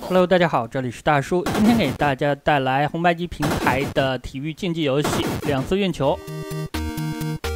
Hello，大家好，这里是大叔，今天给大家带来红白机平台的体育竞技游戏《两次运球》。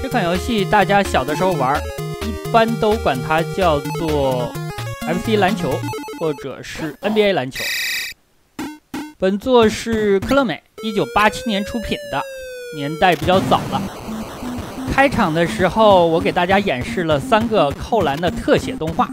这款游戏大家小的时候玩，一般都管它叫做 FC 篮球，或者是 NBA 篮球。本作是科乐美1987年出品的，年代比较早了。开场的时候，我给大家演示了三个扣篮的特写动画。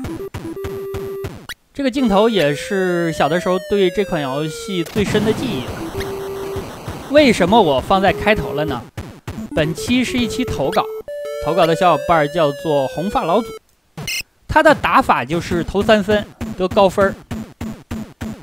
这个镜头也是小的时候对这款游戏最深的记忆了。为什么我放在开头了呢？本期是一期投稿，投稿的小伙伴叫做红发老祖，他的打法就是投三分得高分儿。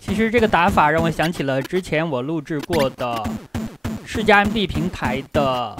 其实这个打法让我想起了之前我录制过的世嘉 MD 平台的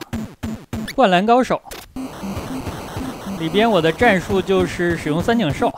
《灌篮高手》，里边我的战术就是使用三井寿。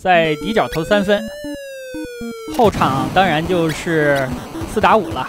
在底角投三分，后场当然就是四打五了，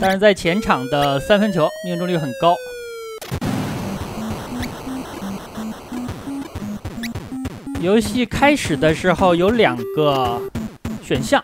但是在前场的三分球命中率很高。游戏开始的时候有两个选项，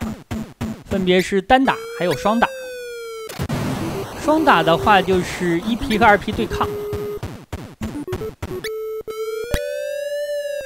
分别是单打还有双打。双打的话就是一 P 和二 P 对抗。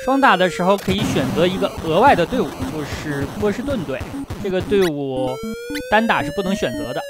双打的时候可以选择一个额外的队伍，就是波士顿队。这个队伍单打是不能选择的。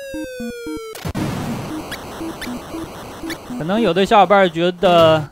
可能有的小伙伴觉得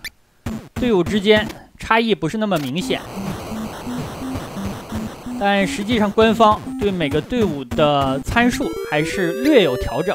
队伍之间差异不是那么明显，但实际上官方对每个队伍的参数还是略有调整。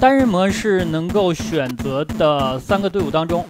单人模式能够选择的三个队伍当中，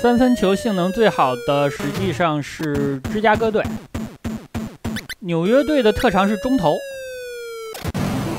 三分球性能最好的实际上是芝加哥队。纽约队的特长是中投，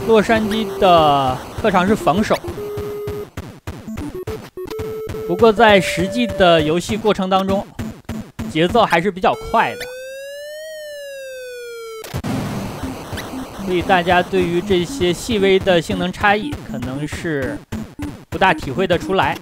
洛杉矶的特长是防守。不过在实际的游戏过程当中，节奏还是比较快的。所以大家对于这些细微的性能差异，可能是不大体会得出来。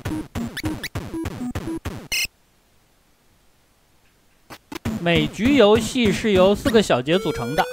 每局游戏是由四个小节组成的，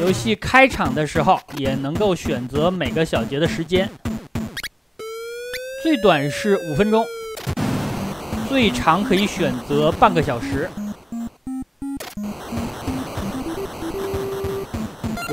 游戏开场的时候也能够选择每个小节的时间，最短是五分钟，最长可以选择半个小时。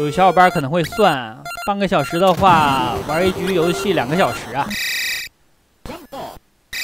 有小伙伴可能会算，半个小时的话，玩一局游戏两个小时啊。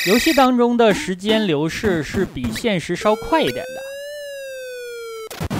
游戏当中的时间流逝是比现实稍快一点的。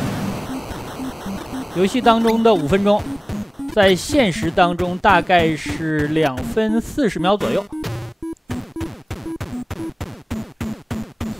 游戏当中的五分钟，在现实当中大概是两分四十秒左右。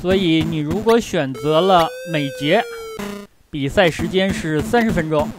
所以你如果选择了每节比赛时间是三十分钟。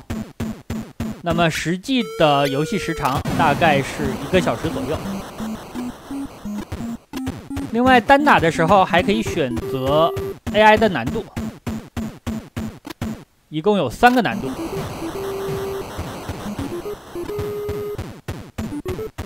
那么实际的游戏时长大概是一个小时左右。另外，单打的时候还可以选择 AI 的难度，一共有三个难度。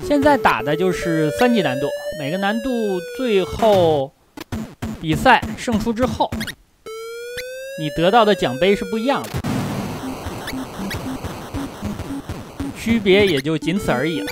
现在打的就是三级难度，每个难度最后比赛胜出之后，你得到的奖杯是不一样的。区别也就仅此而已了。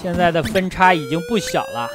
现在的分差已经不小了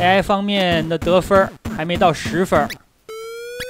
，AI 方面的得分还没到十分，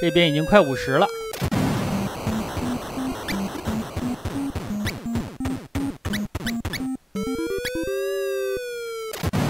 这边已经快五十了。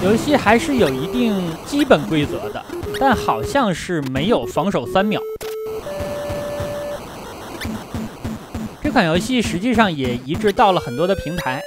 游戏还是有一定基本规则的，但好像是没有防守三秒。这款游戏实际上也移植到了很多的平台，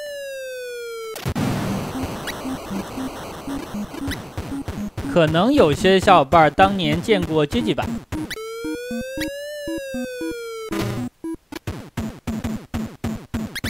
可能有些小伙伴当年见过街机版。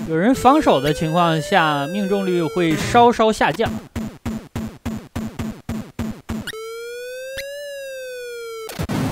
有人防守的情况下，命中率会稍稍下降。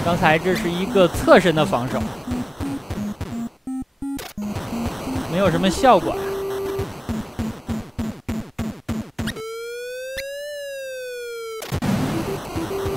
刚才这是一个侧身的防守。没有什么效果。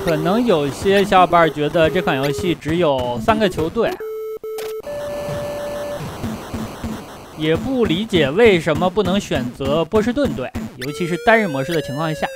可能有些小伙伴觉得这款游戏只有三个球队，也不理解为什么不能选择波士顿队，尤其是单人模式的情况下。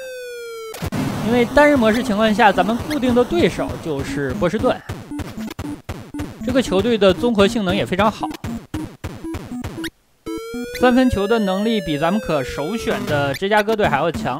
因为单人模式情况下，咱们固定的对手就是波士顿，这个球队的综合性能也非常好。三分球的能力比咱们可首选的芝加哥队还要强。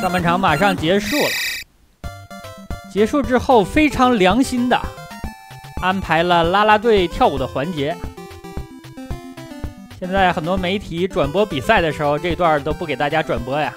上半场马上结束了，结束之后非常良心的安排了啦啦队跳舞的环节。现在很多媒体转播比赛的时候，这段都不给大家转播呀。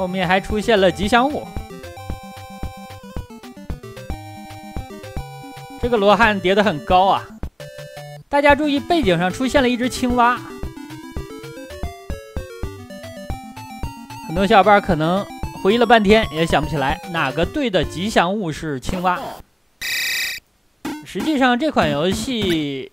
后面还出现了吉祥物。这个罗汉叠得很高啊！大家注意，背景上出现了一只青蛙。很多小伙伴可能回忆了半天也想不起来哪个队的吉祥物是青蛙。实际上，这款游戏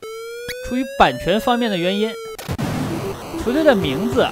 出于版权方面的原因，球队的名字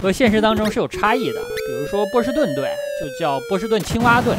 和现实当中是有差异的。比如说，波士顿队就叫波士顿青蛙队。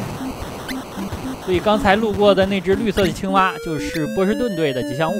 所以刚才路过的那只绿色的青蛙就是波士顿队的吉祥物。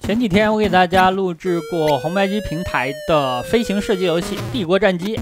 前几天我给大家录制过红白机平台的飞行射击游戏《帝国战机》，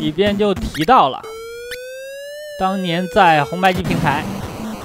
里边就提到了，当年在红白机平台，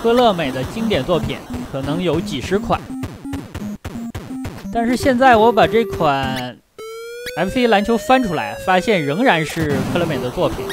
科乐美的经典作品可能有几十款，但是现在我把这款。FC 篮球翻出来，发现仍然是科乐美的作品，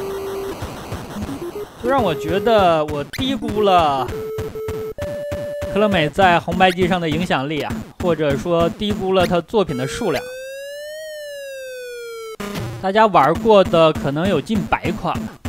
就让我觉得我低估了科乐美在红白机上的影响力啊，或者说低估了他作品的数量。大家玩过的可能有近百款了。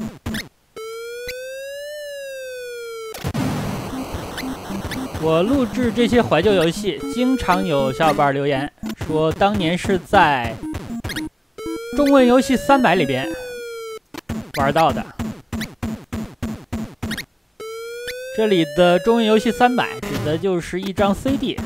我录制这些怀旧游戏，经常有小伙伴留言说，当年是在。中文游戏三百里边玩到的，这里的中文游戏三百指的就是一张 CD，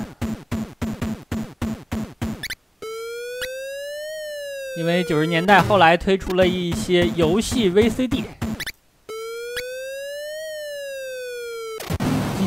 因为九十年代后来推出了一些游戏 VCD，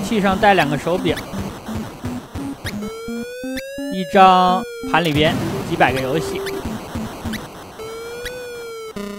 器上带两个手柄，一张盘里边几百个游戏。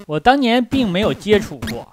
我当年并没有接触过，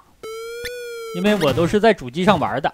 因为我都是在主机上玩的。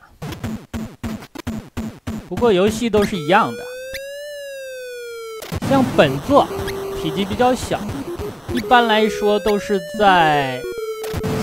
不过游戏都是一样的，像本作体积比较小，一般来说都是在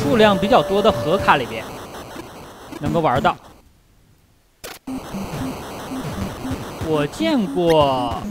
数量比较多的盒卡里边能够玩到。我见过。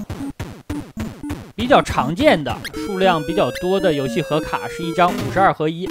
比较常见的、数量比较多的游戏盒卡是一张五十二合一，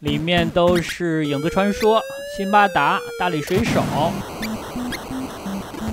里面都是《影子传说》《辛巴达》《大力水手》，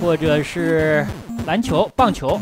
或者是篮球、棒球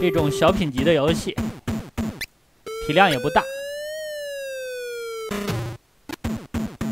这种小品级的游戏，体量也不大。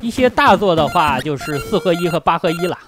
一些大作的话，就是四合一和八合一了。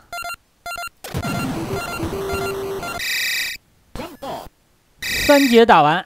三节打完，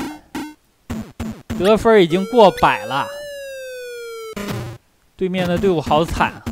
得分已经过百了。对面的队伍好惨，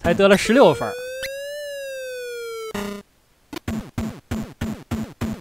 才得了十六分。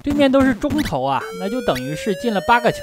对面都是中投啊，那就等于是进了八个球。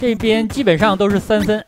这边基本上都是三分。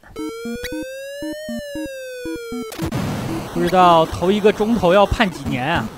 知道投一个中投要判几年啊？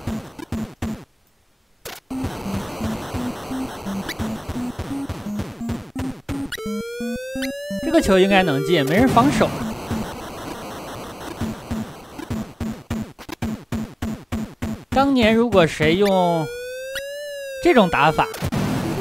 这个球应该能进，没人防守。当年如果谁用这种打法，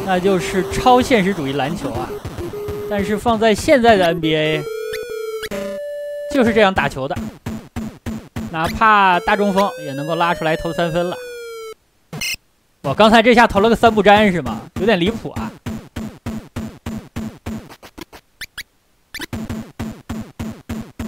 那就是超现实主义篮球啊！但是放在现在的 NBA，就是这样打球的。哪怕大中锋也能够拉出来投三分了。我刚才这下投了个三不沾是吗？有点离谱啊！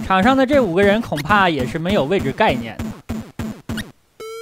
场上的这五个人恐怕也是没有位置概念的，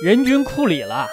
人均库里了。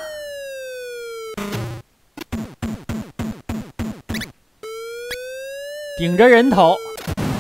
顶着人头，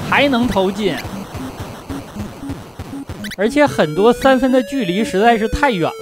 还能投进，而且很多三分的距离实在是太远了，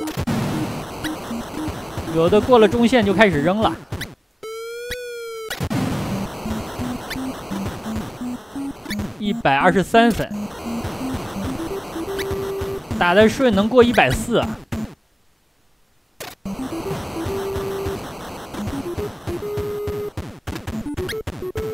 有的过了中线就开始扔了。一百二十三分，打的顺能过一百四！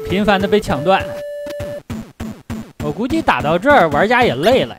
频繁的被抢断，我估计打到这儿，玩家也累了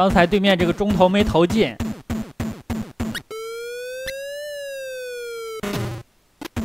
刚才对面这个中投没投进，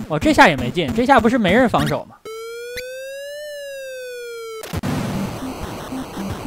哦，这下也没进，这下不是没人防守吗？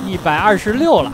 一百二十六了。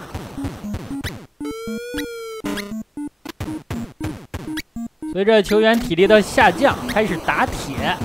随着球员体力的下降，开始打铁。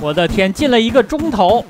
我的天，进了一个中投，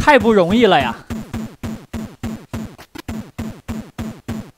太不容易了呀！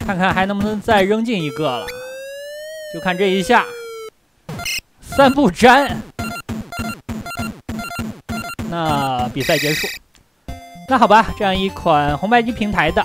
看看还能不能再扔进一个了，就看这一下，三不沾，那比赛结束。那好吧，这样一款红白机平台的。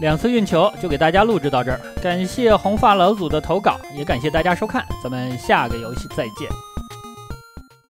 两次运球就给大家录制到这儿，感谢红发老祖的投稿，也感谢大家收看，咱们下个游戏再见。